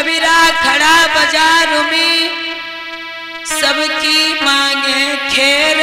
कबीरा खड़ा बाज़ार में सबकी मांगे खेर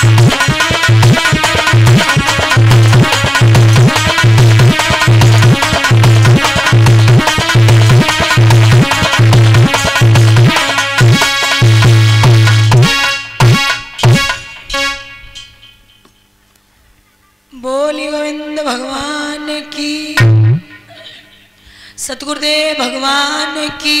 सतगुरुदेव भगवान की।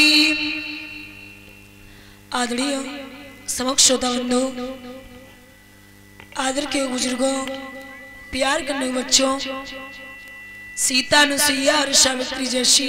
आदरणीय समक्ष श्रोता बंधु आदर के बुज़ुर्गों, प्यार करने बच्चों, सीता अनुसुईया और सावित्री जैसी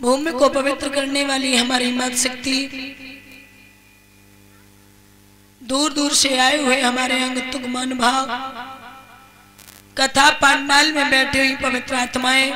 भूमि को पवित्र करने वाली हमारी मात शक्ति दूर दूर से आए हुए हमारे अंग तुग मन भाव कथा पानमाल में बैठी हुई पवित्र आत्माएँ।